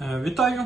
Е, Вітаю!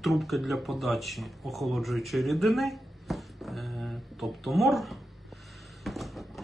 Трубка для подачі охолоджуючої рідини, е, тобто мор.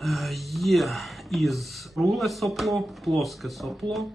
Е, Є із руле сопло, плоске сопло,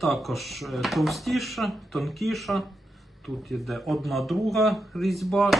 також е, товстіша, тонкіша. Тут йде одна друга різьба,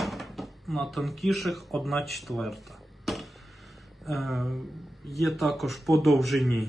на тонкіших одна четверта. Є також по довжині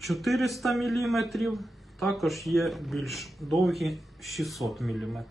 400 мм, також є більш довгі 600 мм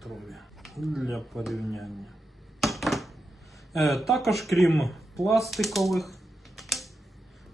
для порівняння. Е, Також, крім пластикових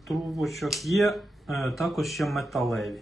трубочок, є е, також ще металеві.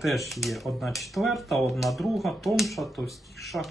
Теж є одна четверта, одна друга, тонша, товстіша.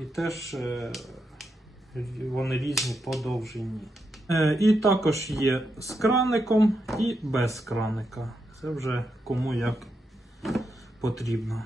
І теж е, вони різні по довжині. І також є з краником і без краника. Це вже кому як потрібно.